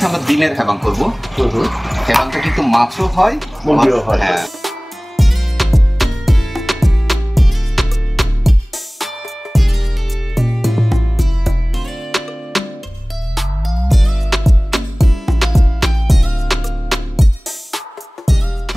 হচ্ছে আমরা ডিমের হেবাং করব। হেবাংটা কিন্তু মাছও হয় হয়। হ্যাঁ।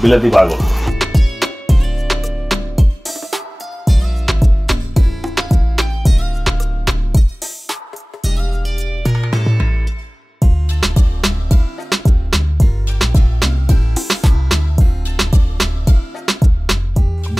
বিলাতি পাগল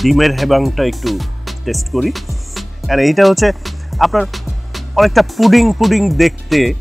ডিমের হেবাংটা একটু টেস্ট করি। আর এইটা হচ্ছে আপনার অনেকটা পুডিং পুডিং দেখতে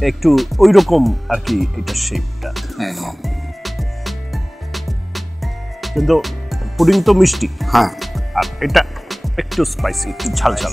একটু ওই রকম আর কি এটা শেপটা হ্যাঁ হ্যাঁ। কিন্তু পুডিং তো মিষ্টি। হ্যাঁ। আর এটা একটু স্পাইসি একটু ঝাল ঝাল।